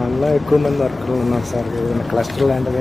మనలో ఎక్కువ మంది వర్కర్లు ఉన్నారు సార్. ఏదైనా క్లస్టర్ లాంటిది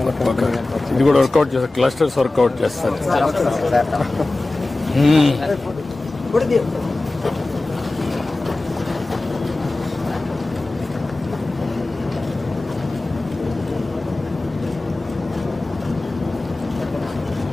ఇది కూడా వర్కౌట్ చేస్తారు క్లస్టర్స్ వర్కౌట్ చేస్తారు.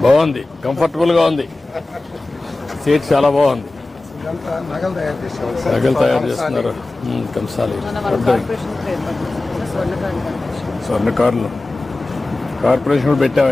బాగుంది కంఫర్టబుల్గా ఉంది. సీట్ చాలా బాగుంది. నగలు తయారు చేస్తున్నారు. కంసాలి. వాళ్ళ కార్పొరేషన్ కూడా పెట్టావా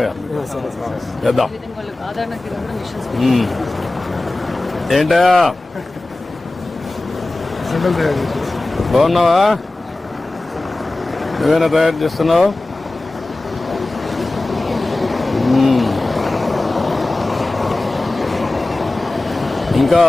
చేద్దాం. ఏంటా బాగున్నావా? నువ్వేనా తయారు చేస్తున్నావు. ఇంకా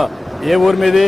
ఏ ఊరు మీది?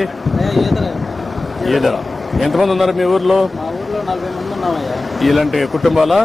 ఈదరా. ఎంతమంది ఉన్నారు మీ ఊర్లో? మా ఊర్లో నలభై మంది ఉన్నామయ్యా. ఇలాంటి కుటుంబాలా?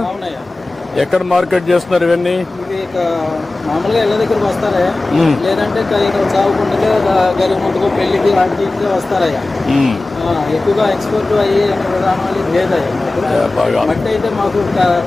ఎక్కడ మార్కెట్ చేస్తున్నారు ఇవన్నీ? మామూలుగా ఇళ్ళ దగ్గరికి. లేదంటే ఇక్కడ గరి ముందుకు పెళ్ళికి వస్తారయ్యా. ఎక్కువగా ఎక్స్పోర్ట్ అయ్యి విధానాలు లేదయ్యా. బట్ అయితే మాకు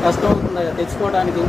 కష్టం అవుతుందయ్యా తెచ్చుకోవడానికి.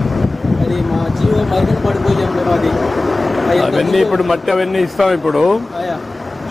అది మా జీవో మరుగున పడిపోయాం మేము అది. అయ్యి అవన్నీ ఇప్పుడు మట్టి అవన్నీ ఇస్తాం ఇప్పుడు.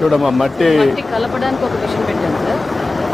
చూడమ్మా మట్టి మట్టి కలపడానికి ఒక మిషన్ పెట్టాం సార్.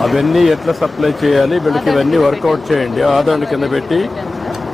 అవన్నీ ఎట్లా సప్లై చేయాలి వీళ్ళకి ఇవన్నీ వర్కౌట్ చేయండి. ఆధార్ కింద పెట్టి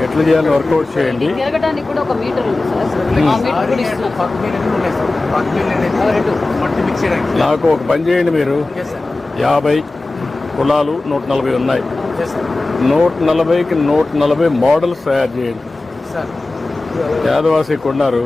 ఎట్లా చేయాలి వర్కౌట్ చేయండి. తిరగడానికి కూడా ఒక మీటర్ ఉంది సార్. ఆ మీటర్ కూడా ఇస్తున్నాం నాకు ఒక పని చేయండి మీరు. యాభై కులాలు నూట నలభై ఉన్నాయి. నూట నలభైకి నూట నలభై మోడల్స్ తయారు చేయండి. యాదవాసి కొన్నారు.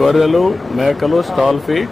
గొర్రెలు మేకలు స్టాల్ ఫీడ్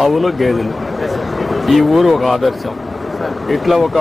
ఆవులు గేదెలు. ఈ ఊరు ఒక ఆదర్శం. ఇట్లా ఒక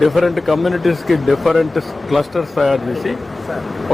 డిఫరెంట్ కమ్యూనిటీస్కి డిఫరెంట్ క్లస్టర్స్ తయారు చేసి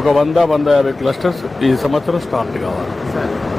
ఒక వంద వంద యాభై క్లస్టర్స్ ఈ సంవత్సరం స్టార్ట్ కావాలి.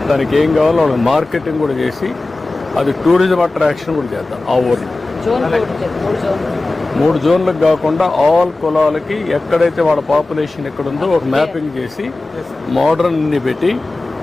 దానికి ఏం కావాలో వాళ్ళకి మార్కెటింగ్ కూడా చేసి అది టూరిజం అట్రాక్షన్ కూడా చేద్దాం ఆ ఊరిని. మూడు జోన్లకు కాకుండా ఆల్ కులాలకి ఎక్కడైతే వాళ్ళ పాపులేషన్ ఎక్కడుందో ఒక మ్యాపింగ్ చేసి మోడర్న్ని పెట్టి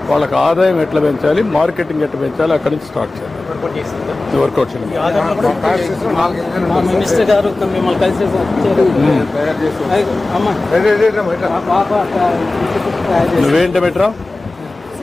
వాళ్ళకి ఆదాయం ఎట్లా పెంచాలి మార్కెటింగ్ ఎట్లా పెంచాలి అక్కడి నుంచి స్టార్ట్ చేద్దాం వర్కౌట్ చేయండి. మా మినిస్టర్ గారు మిమ్మల్ని కలిసి వచ్చారు. అయ్య, అమ్మ. రెడీ రెడీ రా బయట. మా పాప అక్క తయారు చేసి- నువ్వేంటి బెటరా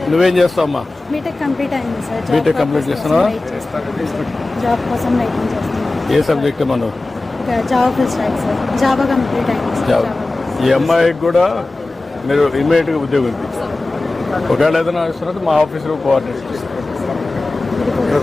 నువ్వేం చేస్తావమ్మా? బీటెక్ కంప్లీట్ అయింది sir. Job BTech complete purpose చేస్తున్నావా? జాబ్ కోసం చేస్తున్నాను. ఏ సబ్జెక్ట్ మనం ఫుల్ స్టాక్ సార్. కంప్లీట్ అయింది ఈ అమ్మాయికి కూడా మీరు ఇమ్మీడియట్గా ఉద్యోగం ఒకవేళ ఏదైనా ఇస్తున్నది మా ఆఫీసులో కోఆర్డినేట్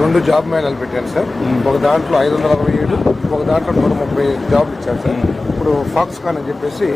రెండు జాబ్ మేళాలు పెట్టాను సార్. ఒక దాంట్లో ఐదు వందల అరవై ఏడు ఒక దాంట్లో నూట ముప్పై జాబ్లు ఇచ్చారు సార్. ఇప్పుడు ఫాక్స్కాన్ అని చెప్పేసి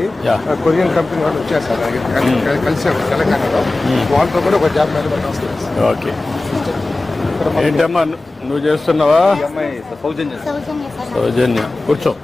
కొరియన్ కంపెనీ వాళ్ళు వచ్చారు సార్. కలిసి- కలిసాము తెలంగాణలో. వాళ్ళతో కూడా ఒక జాబ్ మేళ పెట్టాం ఓకే. ఏంటమ్మా నువ్వు చేస్తున్నావా? సౌజన్య సార్. సౌజన్య కూర్చో.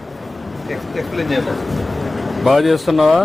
బాగా చేస్తున్నావా?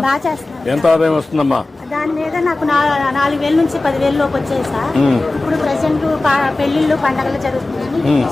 ఎంత ఆదాయం వస్తుందమ్మా? దాని మీద నాకు నా- నాలుగు వేల నుంచి పదివేల లోపు వచ్చాయి సార్. ఇప్పుడు ప్రజెంట్ పెళ్ళిళ్ళు పండగలు జరుగుతున్నాయని.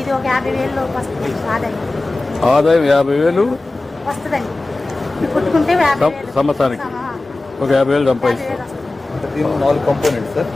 ఇది ఒక యాభై వేల లోపు వస్తుంది ఆదాయం. ఆదాయం యాభై వేలు? వస్తుందండి. కుట్టుకుంటే సంవత్సరానికి. ఒక యాభై వేలు సంపాదిస్తాం. దీని నాలుగు కాంపోనెంట్స్ సార్.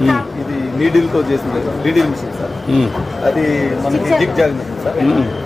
ఇది నీడిల్తో చేసింది నీడిల్ మిషన్ సార్. అది మనకి జిగ్ జాగ్ మిషన్ సార్.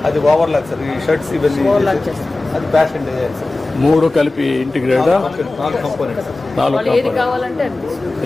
అది ఓవర్ లాక్ సార్. ఈ షర్ట్స్ ఇవన్నీ అది ఫ్యాషన్ డిజైన్ సార్. మూడు కలిపి ఇంటిగ్రేటా? నాలుగు కాంపోనెంట్స్ సార్ నాలుగు వాళ్ళు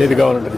ఏది కావాలంటే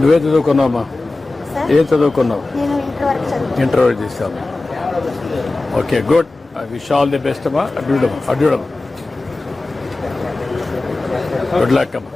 నువ్వే చదువుకున్నావమ్మా? సార్ ఏం చదువుకున్నావు? నేను ఇంటర్ వరకు okay good. I wish all the best అమ్మా. అడ్డూడమ్మా అడ్డూడమ్మా. గుడ్ లక్ అమ్మా.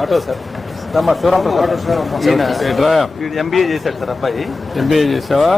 Auto sir. ఎంబీఏ చేశాడు సార్ అబ్బాయి. ఎంబీఏ చేసావా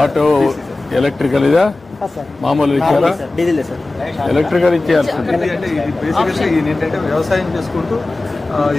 ఆటో ఎలక్ట్రికల్ ఇదా? మామూలు ఇచ్చారా డీజిల్ సార్ ఎలక్ట్రికల్ ఏంటంటే వ్యవసాయం చేసుకుంటూ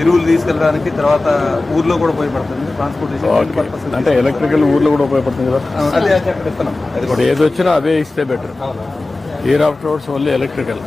ఎరువులు తీసుకెళ్ళడానికి తర్వాత ఊర్లో కూడా ఉపయోగపడుతుంది. ట్రాన్స్పోర్టేషన్ అంటే ఎలక్ట్రికల్ ఊర్లో కూడా ఉపయోగపడుతుంది కదా? అదే అదే అది ఇప్పుడు ఏది వచ్చినా అవే ఇస్తే better year after words only electrical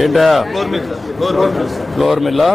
ఏంటా? Flour mill sir flour mill flour మిల్లా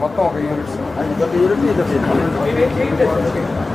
మొత్తం ఒక యూనిట్ సార్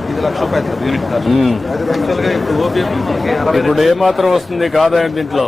ఇది లక్ష రూపాయలు సార్ యూనిట్ కాస్ట్ మ్మ్. యాక్చువల్గా ఇప్పుడు ఏమాత్రం వస్తుంది ఆదాయం దీంట్లో?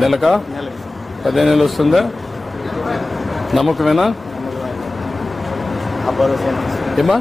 నెలకా? పదిహేను నెలలు వస్తుందా? నమ్మకమేనా? ఏమా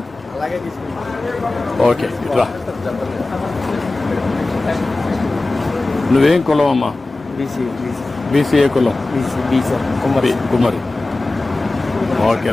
ఓకే ఇట్లా నువ్వేం కులం అమ్మా బీసీ బీసీ బీసీఏ కులం? కుమ్మరి. కుమ్మరి. ఓకే.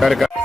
కరెక్ట్